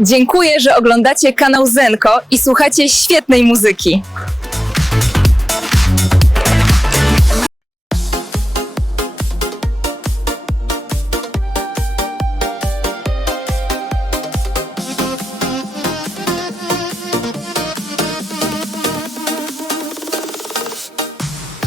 Dziękuję, że oglądacie kanał Zenko i słuchacie świetnej muzyki.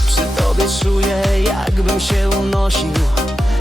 Przy tobie czuję, jakbym się unosił.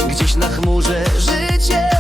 Gdzieś na chmurze życie